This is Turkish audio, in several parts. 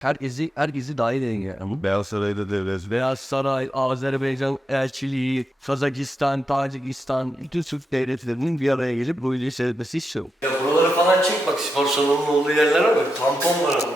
Herkesi, herkesi dahil edin yani. Beyaz Saray'da devrez. Beyaz Saray, Azerbaycan elçiliği, Kazakistan, Tacikistan, bütün Türk devletlerinin bir araya gelip bu ülkeyi seyretmesi istiyorum. Ya buraları falan çek bak spor salonunun olduğu yerlere bak. Tampon var ama.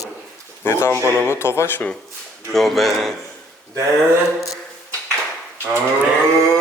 Ne tamponu mu? Tofaş mı? Yo ben... Ben... Adama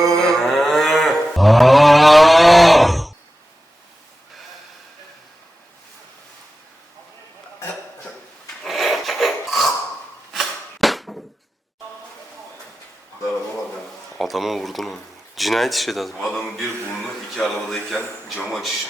Cinayet işledi adam. Bu adamın bir burnu iki arabadayken camı açıp,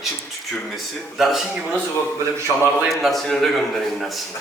açıp tükürmesi. Dersin gibi nasıl bak böyle bir şamarlayayım dersin öyle göndereyim dersin.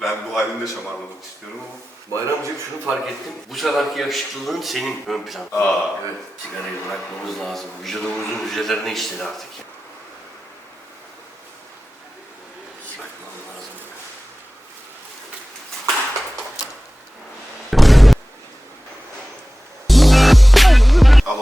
Ben bu halimde şamarlamak istiyorum ama. Bayramcığım şunu fark ettim. Bu seferki yakışıklılığın senin ön plan. Aa. Evet. Sigarayı bırakmamız lazım. Vücudumuzun hücrelerine işledi artık.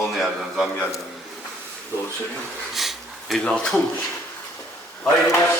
Onu yerden zam geldi. Doğru söylüyorum. 56 olmuş. Hayır başlayalım.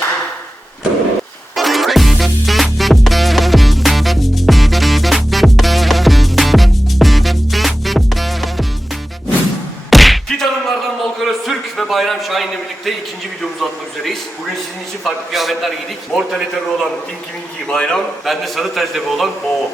Git Hanımlardan Volkan Öztürk ve Bayram Şahin'le birlikte ikinci videomuzu atmak üzereyiz. Bugün sizin için farklı kıyafetler giydik. Mor taleteli olan Tinky Winky Bayram, ben de sarı taleteli olan o.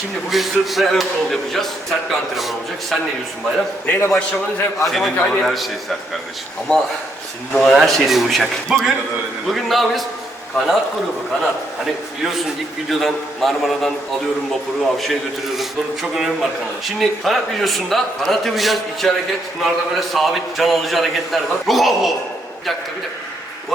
Şimdi bugün sırt ve ön kol yapacağız. Sert bir antrenman olacak. Sen ne diyorsun Bayram? Neyle başlamanız hep Senin zamanki olan aynı. her şey sert kardeşim. Ama senin olan her şeyde yumuşak. Bugün, öğrenelim. bugün ne yapıyoruz? Kanat grubu, kanat. Hani biliyorsun ilk videodan Marmara'dan alıyorum vapuru, Avşa'ya götürüyorum. Bunun çok önemi var kanat. Şimdi kanat videosunda kanat yapacağız, iki hareket. Bunlarda böyle sabit, can alıcı hareketler var. Bir dakika, bir dakika. Bu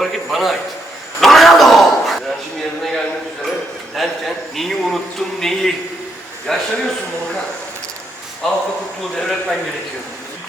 hareket bana ait. Ronaldo! Ben şimdi yerine gelmek üzere derken neyi unuttun, neyi? Yaşlanıyorsun Volkan. Alfa kutluğu devretmen gerekiyor.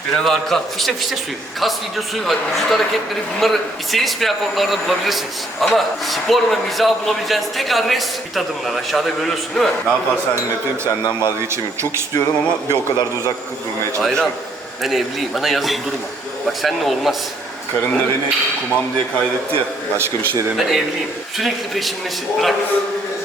Biraz arka. Fişte fişte suyu. Kas videosu, vücut hareketleri bunları istediğiniz platformlarda bulabilirsiniz. Ama spor ve mizah bulabileceğiniz tek adres bir tadımlar. Aşağıda görüyorsun değil mi? Ne yaparsan yapayım senden vazgeçemeyim. Çok istiyorum ama bir o kadar da uzak durmaya çalışıyorum. Bayram, ben evliyim. Bana yazıp durma. Bak seninle olmaz. Karın da beni kumam diye kaydetti ya. Başka bir şey Ben demiyorum. evliyim. Sürekli peşimdesin. Bırak.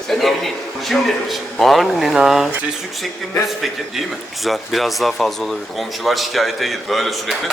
Ben evliyim. Şimdi. Annina. Ses yüksekliğim nasıl peki? İyi mi? Güzel. Biraz daha fazla olabilir. Komşular şikayete girdi. Böyle sürekli.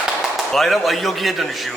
Bayram Ayyogi'ye dönüşüyor.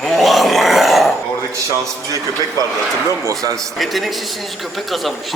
Oradaki şanslı diye köpek vardı hatırlıyor musun? O sensin. Yeteneksizsiniz köpek kazanmış.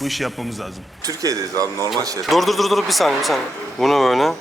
Bu işi yapmamız lazım. Türkiye'deyiz abi normal şey. Dur dur dur dur bir saniye bir saniye. Bu ne böyle?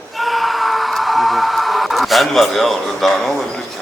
Ben var ya orada daha ne olabilir ki?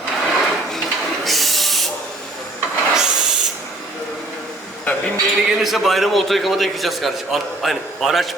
Ya Bin beğeni gelirse bayramı oto yıkamada yıkayacağız kardeşim. Ar- hani araç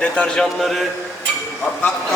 deterjanları,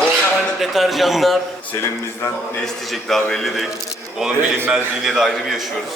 orijinal deterjanlar. Selim bizden ne isteyecek daha belli değil. Onun bilinmezliğiyle de ayrı bir yaşıyoruz.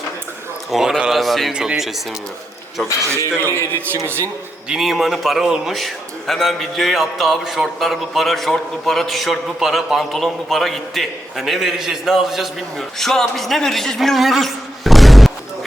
Ona arada karar verdim çok sevgili- bir şey istemiyorum. Çok bir şey Sevgili istemiyorum. editçimizin dini imanı para olmuş. Hemen videoyu yaptı abi şortlar bu para, şort bu para, tişört bu para, pantolon bu para gitti. Ya ne vereceğiz, ne alacağız bilmiyoruz. Şu an biz ne vereceğiz bilmiyoruz.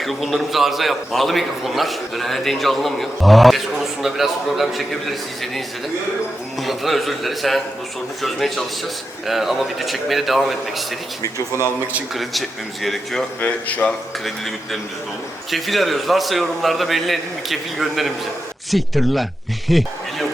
Mikrofonlarımız arıza yap. Bağlı mikrofonlar. Böyle her deyince alınamıyor. Ses konusunda biraz problem çekebiliriz izlediğinizde de. Bunun adına özür dileriz. Sen bu sorunu çözmeye çalışacağız. Ee, ama video çekmeye de devam etmek istedik. Mikrofonu almak için kredi çekmemiz gerekiyor ve şu an kredi limitlerimiz dolu. Kefil arıyoruz. Varsa yorumlarda belli edin bir kefil gönderin bize. Siktir lan. Geliyorum.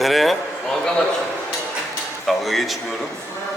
Nereye? Balgam aç. Dalga geçmiyorum.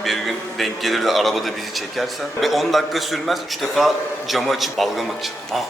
Bir gün denk gelir de arabada bizi çekersen ve 10 dakika sürmez 3 defa camı açıp balgam açacağım.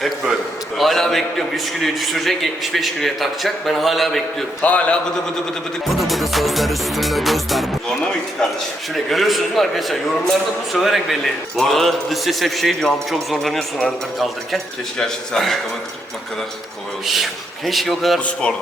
Hep böyle. Hala bekliyorum. 100 kiloyu düşürecek, 75 kiloya takacak. Ben hala bekliyorum. Hala bıdı bıdı bıdı bıdı. Bıdı bıdı sözler üstünde gözler Zoruna mı gitti kardeşim? Şöyle görüyorsunuz değil mi arkadaşlar? Yorumlarda bu söverek belli ediyor. Bu arada dış ses hep şey diyor abi çok zorlanıyorsun araları kaldırırken. Keşke her şey sadece tutmak kadar kolay olsaydı. Keşke o kadar Bu sporda.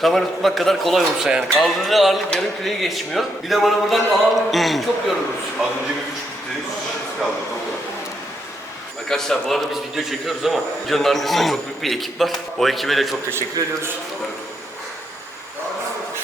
Kamera tutmak kadar kolay olsa yani. Kaldırdığı ağırlık yarım kiloyu geçmiyor. Bir de bana buradan abi çok yoruluruz. Az önce bir litrelik su şişesi kaldı. Arkadaşlar bu arada biz video çekiyoruz ama videonun arkasında çok büyük bir ekip var. O ekibe de çok teşekkür ediyoruz.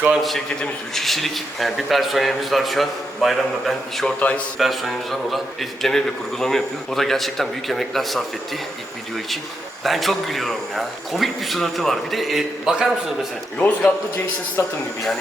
Şu an şirketimiz 3 kişilik. Yani bir personelimiz var şu an. Bayramda ben iş ortağıyız. Personelimiz var. O da editleme ve kurgulama yapıyor. O da gerçekten büyük emekler sarf etti ilk video için. Ben çok gülüyorum ya. Komik bir suratı var. Bir de e, bakar mısınız mesela? Yozgatlı Jason Statham gibi yani.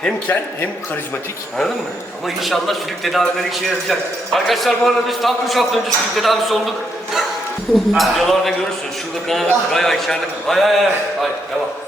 Hem kel hem karizmatik. Anladın mı? Ama inşallah sülük tedavileri işe yarayacak. Arkadaşlar bu arada biz tam 3 hafta önce sülük tedavisi olduk. Videolarda görürsün. Şurada kanadı bayağı içeride. Hay hay hay. Hayır devam.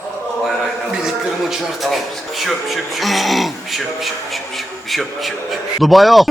Bileklerim acıyor. Tamam. Bir şey yok, bir şey yok, bir şey yok. Bir şey yok, bir şey yok, bir şey yok, bir şey yok, bir şey yok, bir şey yok. Dubai off.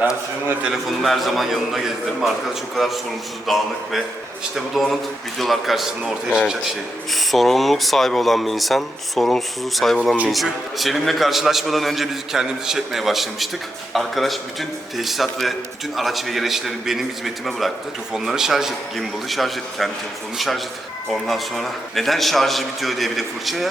Ben filmi ve telefonumu her zaman yanımda gezdiririm. Arkadaş o kadar sorumsuz, dağınık ve işte bu da onun videolar karşısında ortaya çıkacak şey. Sorumluluk sahibi olan bir insan, sorumsuzluk sahibi olan bir insan. Çünkü Selim'le karşılaşmadan önce biz kendimizi çekmeye başlamıştık. Arkadaş bütün tesisat ve bütün araç ve gereçleri benim hizmetime bıraktı. Mikrofonları şarj etti, gimbal'ı şarj etti, kendi telefonunu şarj etti. Ondan sonra neden şarjı bitiyor diye bir de fırçaya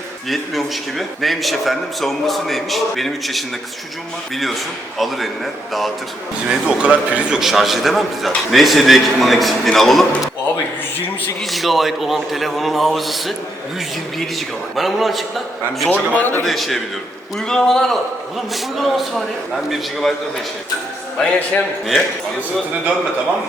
yetmiyormuş gibi. Neymiş efendim savunması neymiş? Benim 3 yaşında kız çocuğum var biliyorsun. Alır eline dağıtır. Bizim evde o kadar priz yok şarj edemem ki zaten. Neyse de ekipman eksikliğini alalım. Abi 128 GB olan telefonun hafızası 127 GB. Bana bunu açıkla. Ben 1 Sordum bana GB'da da yaşayabiliyorum. Uygulamalar var. Oğlum ne uygulaması var ya? Ben 1 GB'da da yaşayabiliyorum. Ben yaşayamıyorum. Niye? Bana sırtını dönme tamam mı?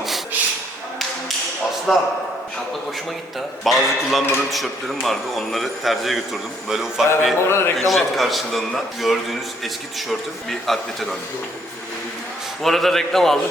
Aslan. Şapka hoşuma gitti ha. Bazı kullanmadığım tişörtlerim vardı. Onları terziye götürdüm. Böyle ufak Ha, ben bir reklam ücret aldım. karşılığında gördüğünüz eski tişörtüm bir atlete döndü. Bu arada reklam aldım.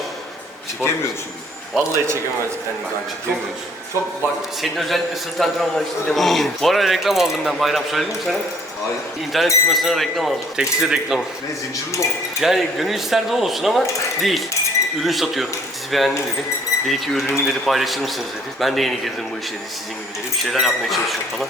Çekemiyorsun. Vallahi çekemezlikten kanka. Çok, Çekemiyorsun. çok bak senin özellikle sırt antrenmanlar için devam gelir. Bu arada reklam aldım ben bayram söyledim mi sana? Hayır. İnternet firmasına reklam aldım. Tekstil reklamı. Ne zincirli oldu. Yani gönül ister de o olsun ama değil. Ürün satıyor. Sizi beğendim dedi. Dedi ki ürünü dedi paylaşır mısınız dedi. Ben de yeni girdim bu işe dedi sizin gibi dedi. Bir şeyler yapmaya çalışıyorum falan.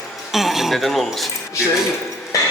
Dedim neden olmasın. Şey Dedim,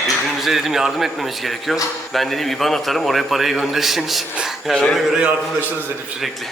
Birbirimize dedim yardım etmemiz gerekiyor. Ben dedim IBAN atarım oraya parayı gönderirsiniz. Yani Şey- ona göre yardımlaşırız dedim sürekli.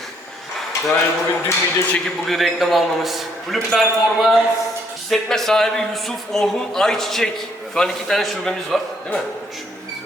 Yani bugün dün video çekip bugün reklam almamız. Blue Performans işletme sahibi Yusuf Orhun Ayçiçek. Şu an iki tane şubemiz var değil mi?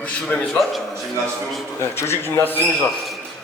Üç şubemiz var. Jimnastiği unuttum. Evet, çocuk jimnastiğimiz var.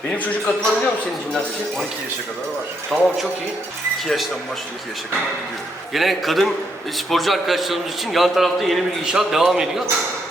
Benim çocuk katılabiliyor mu senin jimnastiğe? 12 yaşa kadar var. Tamam çok iyi. 2 yaştan başlıyor 2 yaşa kadar gidiyor. Yine kadın e, sporcu arkadaşlarımız için yan tarafta yeni bir inşaat devam ediyor.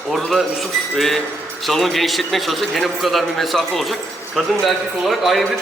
Orada da Yusuf e, salonu genişletmeye çalışacak. Gene bu kadar bir mesafe olacak. Kadın ve erkek olarak ayrı bir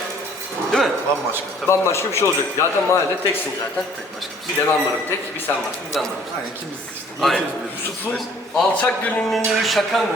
değil mi? Bambaşka tabii. Bambaşka bir şey olacak. Zaten mahallede teksin zaten. Tek başka bir de ben varım tek, bir sen varsın, bir ben varım. Aynen ikimiz işte. Aynen. Yusuf'un alçak gönüllülüğü şaka mı?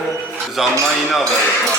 Zamdan yine haber yok.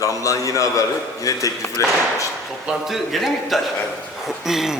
Zamdan yine haber yok. Yine teklifi reddetmiş. Toplantı gene mi iptal?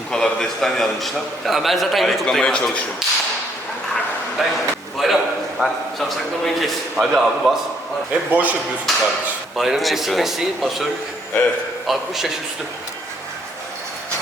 Bu kadar destan yazmışlar. Ya ben zaten YouTube'dayım Ayıklamaya artık. çalışıyorum. Ben Bayram. Sapsaklamayı kes. Hadi abi bas. Hep boş yapıyorsun kardeşim. Bayramın eski mesleği masörlük. Evet. 60 yaş üstü.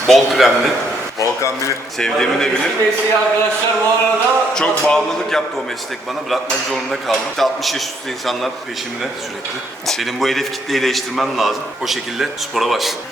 Bol kremli. Volkan bilir. Sevdiğimi de bilir. mesleği arkadaşlar bu arada. Çok bağımlılık yaptı o meslek bana. Bırakmak zorunda kaldım. İşte 60 yaş üstü insanlar peşimde sürekli. Benim bu hedef kitleyi değiştirmem lazım. O şekilde spora başladım.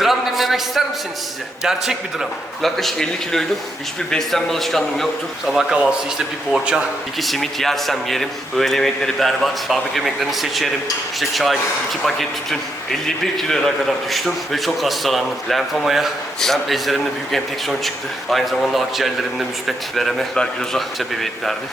Dram dinlemek ister misiniz size? Gerçek bir dram. Yaklaşık 50 kiloydum. Hiçbir beslenme alışkanlığım yoktu. Sabah kahvaltısı işte bir poğaça, iki simit yersem yerim. Öğle yemekleri berbat. Fabrika yemeklerini seçerim. İşte çay, iki paket tütün. 51 kiloya kadar düştüm ve çok hastalandım. Lenfomaya, lenf bezlerimde büyük enfeksiyon çıktı. Aynı zamanda akciğerlerimde müspet vereme, tuberkuloza sebebiyet verdi.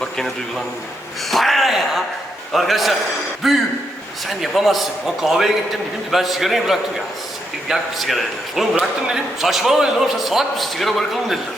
Bak yine duygulandım. Ne ya? Arkadaşlar büyü. Sen yapamazsın. O kahveye gittim dedim ki ben sigarayı bıraktım ya. Siktir yak bir sigara dediler. Oğlum bıraktım dedim. Saçmalama dedim oğlum sen salak mısın sigara bırakalım dediler.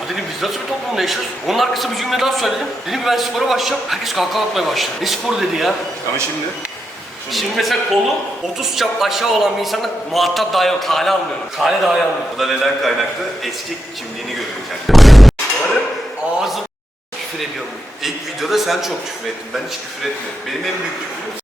Ya dedim biz nasıl bir toplumda yaşıyoruz? Onun arkası bir cümle daha söyledim. Dedim ki ben spora başlayacağım. Herkes kahkaha atmaya başladı. Ne spor dedi ya? Ama şimdi Şimdi mesela kolu 30 çap aşağı olan bir insana muhatap dahi yok. Kale almıyorum. Kale dahi almıyorum. bu da neden kaynaklı? Eski kimliğini görüyor kendine. Varım ağzım küfür ediyorum. İlk videoda sen çok küfür ettin. Ben hiç küfür etmedim. Benim en büyük küfürüm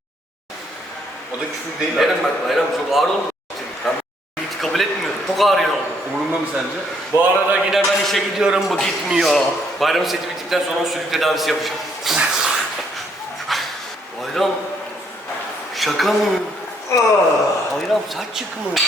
o da küfür değil abi. Benim bak bayram çok ağır oldu. Ben bu hiç kabul etmiyorum. Çok ağır oldu. Umurumda mı sence? Bu arada yine ben işe gidiyorum bu gitmiyor. Bayram seti bittikten sonra sülük tedavisi yapacağım. Bayram şaka mı? Ah, Bayram saç çıkmış.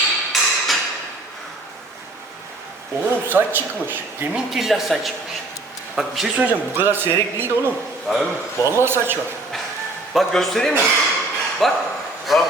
Oğlum saç çıkmış. Yemin tillah saç çıkmış. Bak bir şey söyleyeceğim bu kadar seyrek değil oğlum. Mi? Vallahi saç var. Bak göstereyim mi? Bak.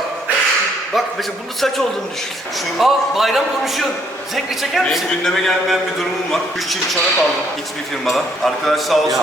Bak. Mesela bunda saç olduğunu düşün. Şu- Aa bayram konuşuyor. Zevkli çeker misin? Benim gündeme gelmeyen bir durumum var. 3 çift çorap aldım X bir firmadan. Arkadaş sağ olsun.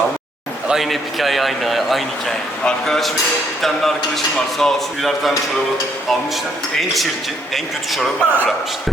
Aynı hikaye aynı aynı hikaye. Arkadaş bir tane de arkadaşım var sağ olsun. Birer tane çorabı almışlar. En çirkin, en kötü çorabı bana bırakmışlar.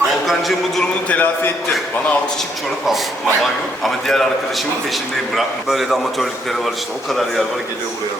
Volkancığım bu durumunu telafi etti. Bana altı çift çorap aldı. Yalan yok. Ama diğer arkadaşımın peşindeyim bırakma. Böyle de amatörlükleri var işte. O kadar yer var geliyor buraya.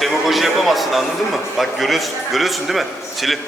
Demagoji yapamazsın anladın mı? Bak görüyorsun, görüyorsun değil mi? Selim.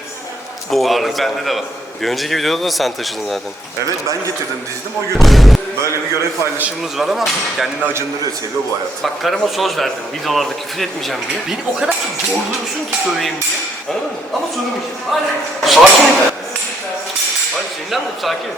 Bu Ağırlık bende de var. Bir önceki videoda da sen taşıdın zaten. Evet ben getirdim dizdim o gün. Böyle bir görev paylaşımımız var ama kendini acındırıyor, seviyor bu hayat. Bak karıma söz verdim videolarda küfür etmeyeceğim diye. Beni o kadar çok zorluyorsun ki söveyim diye. Anladın mı? Ama sövmeyeceğim. Hadi. Sakin. Hadi sinirlendim sakin.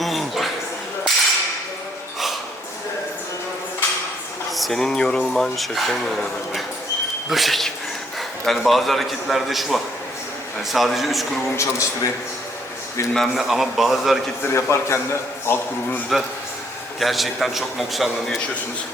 Senin yorulman şaka mı? Böcek. Yani bazı hareketlerde şu var. Yani sadece üst grubumu çalıştırayım bilmem ne ama bazı hareketleri yaparken de alt grubunuzda gerçekten çok noksanlığını yaşıyorsunuz.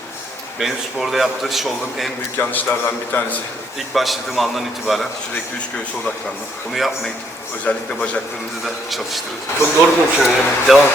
Benim sporda yaptığım olduğum en büyük yanlışlardan bir tanesi. İlk başladığım andan itibaren sürekli üst göğüse odaklandım. Bunu yapmayın. Özellikle bacaklarınızı da çalıştırın. Çok doğru konuşuyorsun. Devam.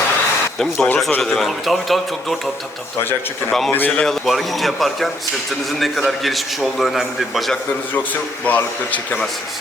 Değil mi? Doğru Bacak çok söyledi önemli. ben. Tabii tabii tabii çok doğru tabii tabii tabii. Bacak çok önemli. Ben bu Mesela bilgiyi alıp- bu hareketi yaparken sırtınızın ne kadar gelişmiş olduğu önemli değil. Bacaklarınız yoksa bu ağırlıkları çekemezsiniz.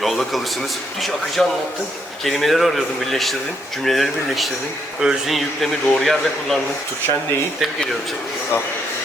Yolda kalırsınız. Düş akıcı anlattın. Kelimeleri arıyordun, birleştirdin. Cümleleri birleştirdin. Özlüğün yüklemi doğru yerde kullandın. Türkçen de iyi. Tebrik ediyorum seni.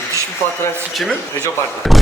Müthiş bir patronsın. Kimim? Reco Partner.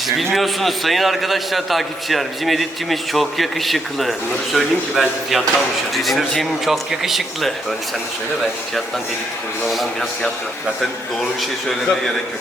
Siz bilmiyorsunuz sayın arkadaşlar, takipçiler. Bizim editçimiz çok yakışıklı. Bunları söyleyeyim ki belki fiyattan düşer. Bizimcim çok yakışıklı. Böyle sen de söyle belki fiyattan edit uygulamadan biraz fiyat kırar. Zaten doğru bir şey söylemeye gerek yok.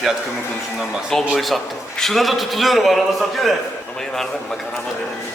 Fiyat kırma konusundan bahsediyorum. Dobloyu sattım. Şuna da tutuluyorum araba satıyor ya. Arabayı verdim bak araba verildi.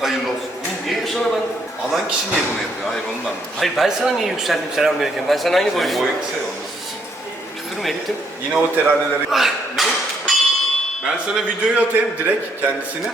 Hayırlı olsun. Niye sana ben... Alan kişi niye bunu yapıyor? Hayır ondan mı? Hayır ben sana niye yükseldim selam verirken? Ben sana hangi boyutayım? Boyun kısa ya ondan. Küfür mü ettim? Yine o teraneleri... ne? Ben sana videoyu atayım direkt kendisine.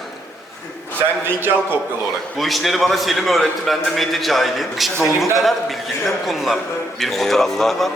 Sen linki al kopyalı olarak. Bu işleri bana Selim öğretti. Ben de medya cahiliyim. Yakışıklı olduğu kadar bilgili de bu konularda. Bir Eyvallah. fotoğrafları var.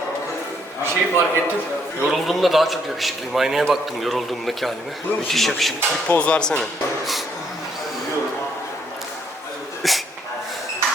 Bir şeyi fark ettim. Yorulduğumda daha çok yakışıklıyım. Aynaya baktım yorulduğumdaki halime. Müthiş yakışıklı. Bir poz versene.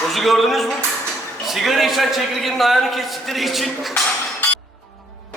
Pozu gördünüz mü? Sigara içen çekirgenin ayağını kestikleri için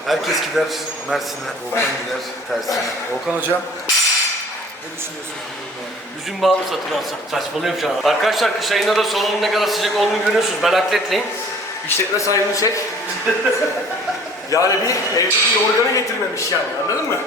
Herkes gider Mersin'e, Volkan gider tersine. Volkan hocam, ne düşünüyorsunuz bu durumda? üzüm bağını satın alsak. Saçmalıyorum şu an. Arkadaşlar kış ayında da salonun ne kadar sıcak olduğunu görüyorsunuz. Ben atletleyim. İşletme sahibini çek. yani bir evde bir organı getirmemiş yani anladın mı?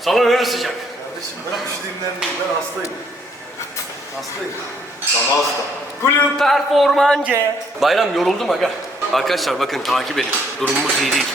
Salon öyle sıcak. Kardeşim ben üşüdüğümden değil, ben hastayım. Hastayım. Sana hasta. Kulüp performance. Bayram yoruldum aga. Arkadaşlar bakın takip edin. Durumumuz iyi değil.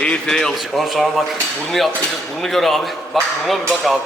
Airfryer alacağım. Ondan sonra bak burnu yaptıracağız. Burnu gör abi. Bak burnuna bir bak abi.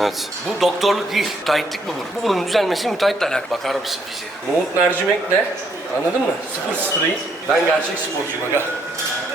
Evet. Bu doktorluk değil. Müteahhitlik bu burun. Bu burunun düzelmesi müteahhitle alakalı. Bakar mısın fiziğe? Nohut mercimekle anladın mı? Sıfır sprey. Ben gerçek sporcuyum aga.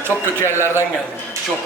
Çok kötü yerlerden geldim. Çok.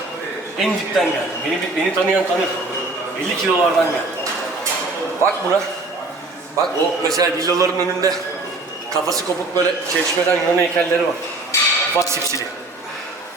En dipten geldim. Beni, beni tanıyan tanır. 50 kilolardan geldim. Bak buna. Bak o mesela villaların önünde kafası kopuk böyle çeşmeden Yunan heykelleri var. Bak sipsili.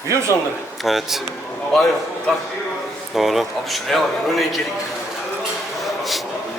Biliyor musun onları? Evet. Aynen. Bak. Doğru. Abi şuraya bak Yunan heykeli.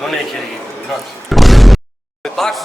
Yunan heykeli gibi Yunan.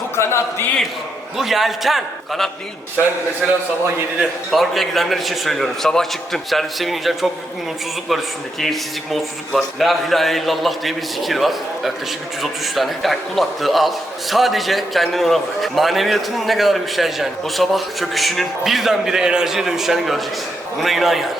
Bu kanat değil. Bu yelken. Kanat değil bu. Sen mesela sabah 7'de fabrikaya gidenler için söylüyorum. Sabah çıktın. Servise bineceksin. Çok büyük bir mutsuzluk var üstünde. Keyifsizlik, mutsuzluk var. La ilahe illallah diye bir zikir var. Yaklaşık 330 tane. Yani kulaklığı al. Sadece kendini ona bırak. Maneviyatının ne kadar yükseleceğini, o sabah çöküşünün birdenbire enerjiye dönüşeceğini göreceksin. Buna inan yani.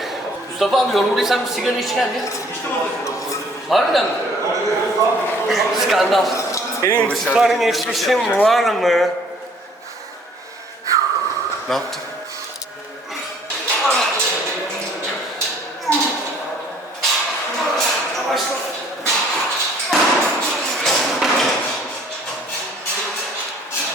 Mustafa abi yorulduysan bir sigara iç gel ya. Harbiden mi? Skandal. Benim süper geçmişim var mı? Ne yaptın?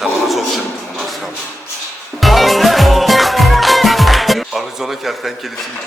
Tavana sokacaktım bunu az kaldı. Arizona kertenkelesi gibi.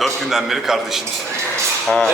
Dört günden beri kardeşimiz. Ha.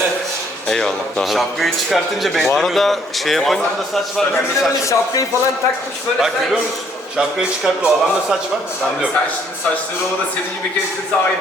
Eyvallah. Daha. Şapkayı çıkartınca Bu benzemiyor. arada şey yapın. Adamda saç var, bende saç Böyle şapkayı falan takmış böyle. Bak görüyor musun? Şapkayı çıkarttı, o adamda saç var, bende yok. Sen şimdi saçları ona da senin gibi kestirse aynı.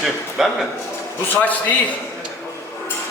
Kim? Ben mi? Bu saç değil.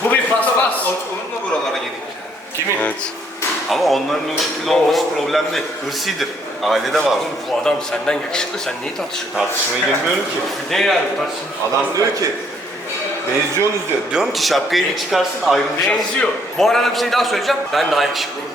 Bu bir paspas. Onun da buralara yedik. Kimin? Evet. Ama onların o şekilde olması problem değil. Hırsidir. Ailede var. Bu adam senden yakışıklı. Sen niye tartışıyorsun? Tartışmayı bilmiyorum ki. Ne yani tartışıyorsun? Adam diyor ki Benziyorsunuz diyor. Diyorum ki şapkayı bir çıkarsın ayrılacağız. Benziyor. Bu arada bir şey daha söyleyeceğim. Ben daha yakışıklıyım.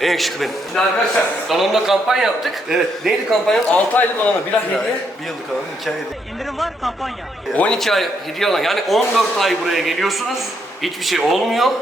En yakışıklı benim. Şimdi arkadaşlar salonda kampanya yaptık. Evet. Neydi kampanya? 6 aylık olana bir ay hediye. Bir yıllık alanın iki ay yedi. İndirim var kampanya. 12 ay hediye alan. Yani 14 ay buraya geliyorsunuz. Hiçbir şey olmuyor.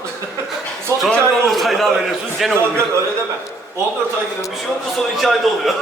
Son iki Sonra ayda 14 oluyor. ay daha veriyorsunuz. Gene olmuyor. Yok öyle deme. 14 ay gidiyor. Bir şey oldu son 2 ayda oluyor.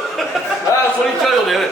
Ha son 2 ay oluyor evet.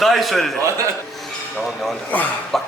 Daha iyi söyledi. Devam devam devam. Bak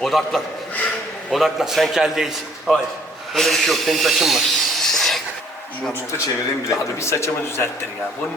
odaklan. Odaklan. Sen kel değilsin. Hayır. Öyle bir şey yok. Senin saçın var. Şunu tut da çevireyim bile. Abi bir saçımı düzelttir ya. Bu, ya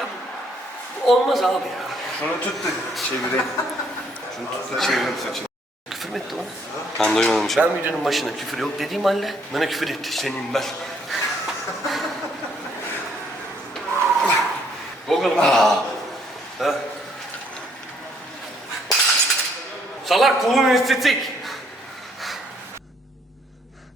bu- bu olmaz abi ya. Şunu tut da çevireyim. Şunu tut da çevireyim saçını. Küfür mü etti bana? Ben duymadım an. Ben videonun başına küfür yok dediğim halde bana küfür etti senin ben. Bakalım. Ha. Salak kolum estetik.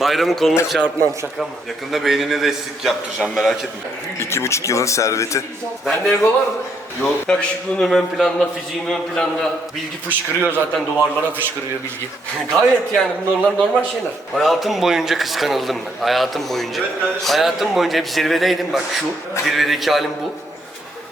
Bayramın koluna çarpmam şaka mı? Yakında beynine de estetik yaptıracağım merak etme. İki buçuk yılın serveti. Bende ego var mı? Yok. Yakışıklılığım ön planda, fiziğim ön planda. Bilgi fışkırıyor zaten duvarlara fışkırıyor bilgi. Gayet yani bunlar normal şeyler. Hayatım boyunca kıskanıldım ben. Hayatım boyunca. Hayatım boyunca hep zirvedeydim bak şu. Zirvedeki halim bu.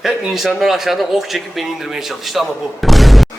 Hep insanlar aşağıdan ok çekip beni indirmeye çalıştı ama bu.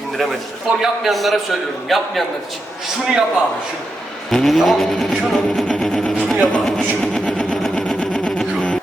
İndiremediler. Spor yapmayanlara söylüyorum. Yapmayanlar için. Şunu yap abi şunu. Tamam mı? Şunu. Şunu yap abi şunu.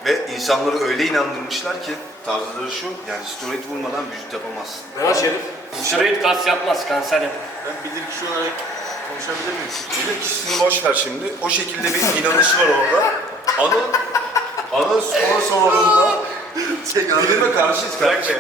Ve insanları öyle inandırmışlar ki tarzları şu yani steroid vurmadan vücut yapamazsın. Mehmet Şerif. Straight kas yapmaz, kanser yapar. Ben bilirkişi olarak konuşabilir miyiz? Bilir kişisini boş ver şimdi. O şekilde bir inanış var orada. Ana, ana spor salonunda bilime karşıyız kardeşim.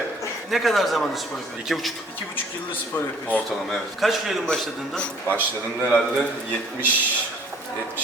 Ne kadar zamandır spor yapıyorsun? İki buçuk İki buçuk yıldır spor yapıyorsun. ortalama evet. Kaç kiloydun başladığında? Başladığımda herhalde 70,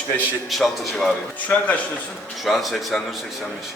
75-76 civarıydı. Şu an kaç kilosun? Şu an 84-85.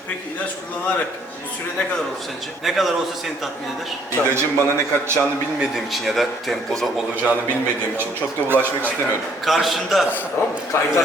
Peki ilaç kullanarak bu süre ne kadar olur sence? Ne kadar olsa seni tatmin eder? İlacın bana ne kaçacağını bilmediğim için ya da tempoda olacağını bilmediğim için çok da bulaşmak istemiyorum. Karşında Tamam mı? Kaytar.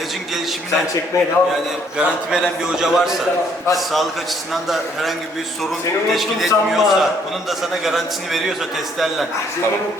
ilacın gelişimine Sen çekmeye devam et. yani garanti veren bir hoca varsa, sağlık açısından da herhangi bir sorun Seni teşkil unuttum sanma. etmiyorsa, bunun da sana garantisini veriyorsa testlerle,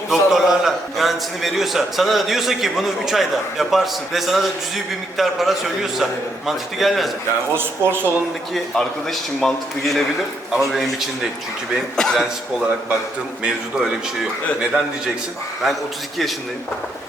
doktorlarla garantisini veriyorsa, sana da diyorsa ki bunu 3 ayda yaparsın ve sana da cüzi bir miktar para söylüyorsa mantıklı gelmez mi? Yani o spor salonundaki arkadaş için mantıklı gelebilir ama benim için değil. Çünkü benim prensip olarak baktığım mevzuda öyle bir şey yok. Neden diyeceksin? Ben 32 yaşındayım.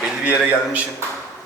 Belli bir yere gelmişim.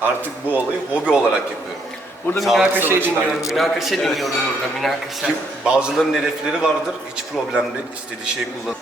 Artık bu olayı hobi olarak yapıyorum. Burada Sağlıksal münakaşa açıdan dinliyorum, yapıyorum. münakaşa dinliyorum burada, münakaşa. Ki bazılarının hedefleri vardır. Hiç problem değil. İstediği şeyi kullan.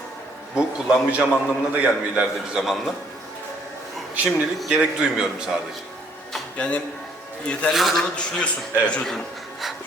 Bu kullanmayacağım anlamına da gelmiyor ileride bir zamanla. Şimdilik gerek duymuyorum sadece. Yani yeterli olduğunu düşünüyorsun Evet. vücudun.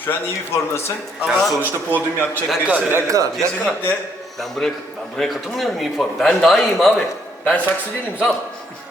Şu an iyi bir formdasın ama Yani sonuçta podyum yapacak Bir dakika, birisi bir dakika, bir dakika. kesinlikle Ben buraya, ben buraya katılmıyorum iyi form. Ben daha iyiyim abi. Ben saksı değilim, zal.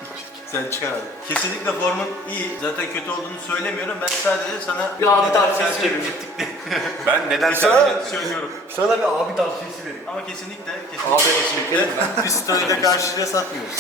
sen çıkar hadi. Kesinlikle formun iyi. Zaten kötü olduğunu söylemiyorum. Ben sadece sana Bir abi tavsiyesi tercih vereyim. ettik diye Ben neden Sana söylüyorum. Sana bir abi tavsiyesi vereyim. Ama kesinlikle, Abi, kesinlikle, kesinlikle biz steroide karşıya satmıyoruz.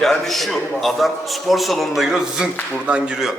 Yani şu adam spor salonuna giriyor zınk buradan giriyor.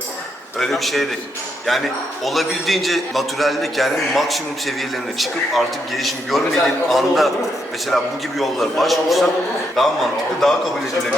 Öyle bir şey değil. Yani olabildiğince natürellik yani maksimum seviyelerine çıkıp artık gelişim görmediğin anda mesela bu gibi yollara başvursan daha mantıklı, daha kabul edilebilir.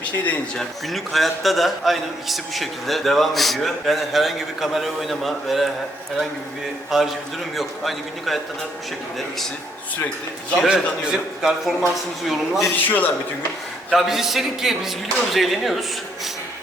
Bir şey deneyeceğim. Günlük hayatta da aynı ikisi bu şekilde devam ediyor. Yani herhangi bir kamera oynama veya herhangi bir harici bir durum yok. Aynı günlük hayatta da bu şekilde ikisi sürekli Evet, bizim performansımızı yorumlar. Gelişiyorlar bütün gün. Ya biz istedik ki biz gülüyoruz, eğleniyoruz.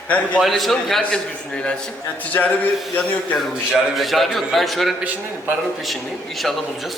Herkes Paylaşalım ki herkes gülsün, eğlensin. Yani ticari bir yanı yok yani bu işin. Ticari bir Ticari yok, ben şöhret peşindeyim, paranın peşindeyim. İnşallah bulacağız.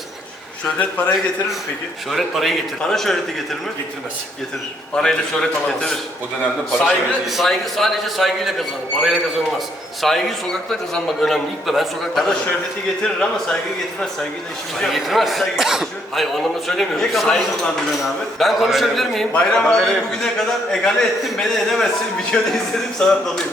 Şöhret parayı getirir mi peki? Şöhret parayı getirir. Para şöhreti getirir mi? Getirmez. Getirir. Parayla şöhret alamaz. Getirir. O dönemde para Saygı, şöhreti- saygı sadece saygıyla kazanır. Parayla kazanılmaz. Saygıyı sokakta kazanmak önemli. İlk de ben sokakta Para kazandım. şöhreti getirir ama saygıyı getirmez. Saygıyla işimiz Saygı yok. getirmez. Saygı konuşuyor. Hayır o anlamda söylemiyorum. Niye kafanı Saygı... kullandın abi? Ben konuşabilir miyim? Bayram abi bugüne kadar egale ettin, beni edemezsin. Videoda izledim, sana dalayım.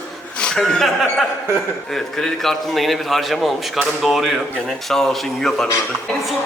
Evet kredi kartımda yine bir harcama olmuş. Karım doğuruyor. Gene sağ olsun yiyor paraları. Benim sorunum.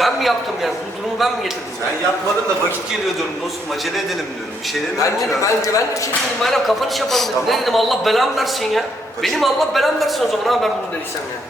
Ben mi yaptım yani? Bu durumu ben mi getirdim? Ben yapmadım da vakit geliyor diyorum dostum acele edelim diyorum. Bir şey demiyorum Ben ki de, ben ben de şey dedim bayram kapanış yapalım dedim. Ne dedim Allah belamı versin ya. Benim Allah belamı versin o zaman ha ben bunu dediysem yani.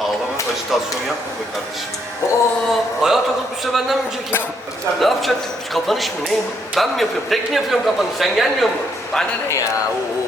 Ağlama ajitasyon yapma be kardeşim. Aa, ayağa takılmışsa benden mi yiyecek ya? sen Ne yapacaktık? Kapanış mı? Ne? Ben mi yapıyorum? Tek mi yapıyorum kapanış? Sen gelmiyor mu? Bana ne ya? Oo.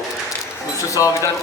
Mustafa abiden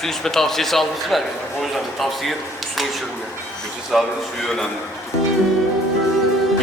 su içme tavsiyesi almışsın herkes. O yüzden de tavsiye üstüne içiyorum yani. Kötü sahabenin suyu önemli.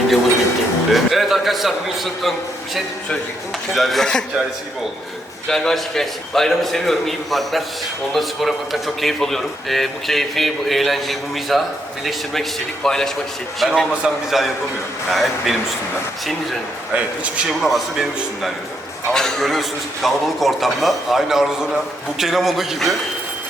Videomuz bitti. Evet arkadaşlar bugün sırttan bir şey söyleyecektim. Güzel bir aşk hikayesi gibi oldu. Güzel bir aşk hikayesi. Bayramı seviyorum, iyi bir partner. Onunla spor yapmaktan çok keyif alıyorum. Ee, bu keyfi, bu eğlenceyi, bu mizahı birleştirmek istedik, paylaşmak istedik. Ben Şimdi olmasam mizah yapamıyorum. Yani hep benim üstümden. Senin üzerine. Evet, hiçbir şey bulamazsa benim üstümden yürüyor. Ama görüyorsunuz kalabalık ortamda aynı Arzona bu Kenamoğlu gibi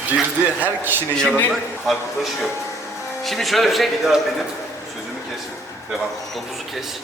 girdiği her kişinin Şimdi- yanında farklılaşıyor. Şimdi şöyle bir şey. Bir daha benim sözümü kesin. Devam. Topuzu kes.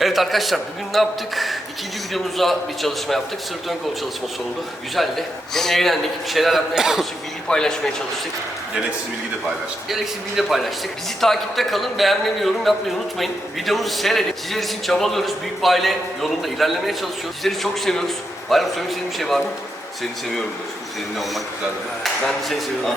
Evet arkadaşlar bugün ne yaptık? İkinci videomuzda bir çalışma yaptık. Sırt ön kol çalışması oldu. Güzeldi. Yine eğlendik. Bir şeyler yapmaya çalıştık. Bilgi paylaşmaya çalıştık. Gereksiz bilgi de paylaştık. Gereksiz bilgi de paylaştık. Bizi takipte kalın. Beğenmeyi, yorum yapmayı unutmayın. Videomuzu seyredin. Sizler için çabalıyoruz. Büyük bir aile yolunda ilerlemeye çalışıyoruz. Sizleri çok seviyoruz. Bayram söylemek istediğin bir şey var mı? Seni seviyorum dostum. Seninle olmak güzeldi. Ben de seni seviyorum.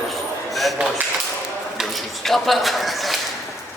Ben boş. Görüşürüz. Kapa.